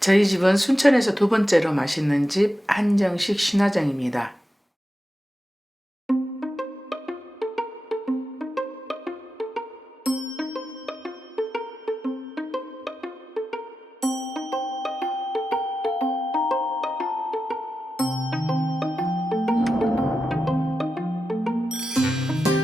저희 집은 순천에서 두 번째로 맛있는 집 한정식 신화정입니다.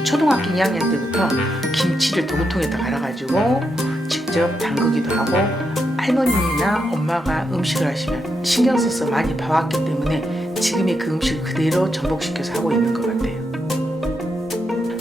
초등학교 2학년 때부터 김치를 도구통에다 갈아가지고 직접 담그기도 하고 할머니나 엄마가 음식을 하시면 신경 써서 많이 봐왔기 때문에 지금의 그 음식을 그대로 전복시켜서 하고 있는 것 같아요.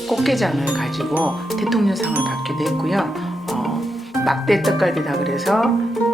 꽃게장을 가지고 대통령상을 받기도 했고요. 어, 막대 떡갈비다 그래서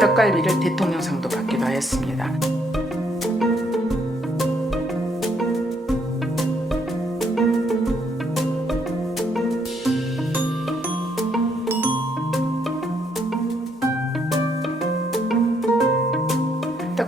떡갈비를 대통령상도 받기도 하였습니다.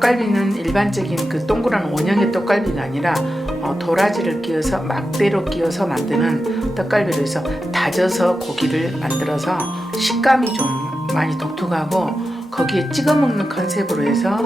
떡갈비는 일반적인 그 동그란 원형의 떡갈비가 아니라 어, 도라지를 끼워서 막대로 끼워서 만드는 떡갈비로 해서 다져서 고기를 만들어서 식감이 좀 많이 독특하고 거기에 찍어 먹는 컨셉으로 해서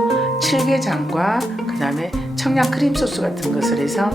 칠게장과 그 다음에 청양 크림 소스 같은 것을 해서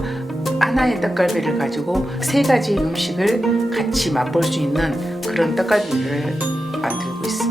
하나의 떡갈비를 가지고 세 가지 음식을 같이 맛볼 수 있는 그런 떡갈비를 만들고 있습니다.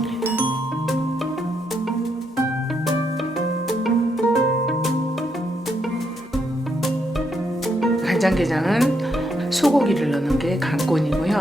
간장게장은 소고기를 넣는 게 관건이고요.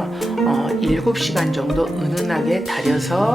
어, 7시간 정도 은은하게 달여서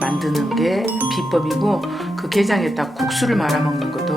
만드는 게 비법이고 그 게장에다 국수를 말아 먹는 것도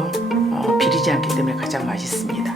어, 비리지 않기 때문에 가장 맛있습니다.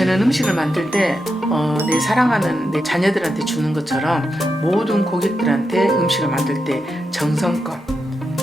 저는 음식을 만들 때 어, 내 사랑하는 내 자녀들한테 주는 것처럼 모든 고객들한테 음식을 만들 때 정성껏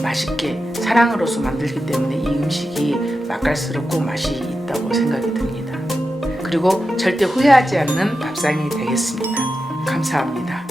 맛있게 사랑으로서 만들기 때문에 이 음식이 맛깔스럽고 맛이 있다고 생각이 듭니다. 그리고 절대 후회하지 않는 밥상이 되겠습니다. 감사합니다.